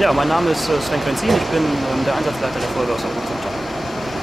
Ja, mein Name ist äh, Sven Krenzin, ich bin ähm, der Einsatzleiter der Feuerwehr aus Saarbrücken.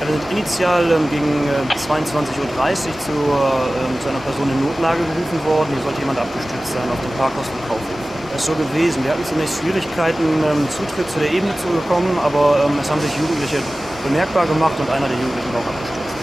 Ja, wir sind initial ähm, gegen äh, 22.30 Uhr zu, ähm, zu einer Person in Notlage gerufen worden. Hier sollte jemand abgestürzt sein auf dem Parkhaus von Kaufhof. Das ist so gewesen. Wir hatten zunächst Schwierigkeiten, Zutritt zu der Ebene zu bekommen, aber es haben sich Jugendliche bemerkbar gemacht und einer der Jugendlichen war auch abgestürzt.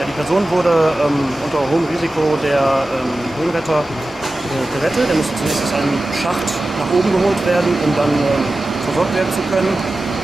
Ja, die Person wurde ähm, unter hohem Risiko der ähm, Höhenretter äh, gerettet. Er musste zunächst aus einem Schacht nach oben geholt werden, um dann ähm, versorgt werden zu können.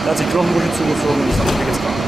Da hat sich Knochenbrüche zugezogen und dem Weg ins Krankenhaus.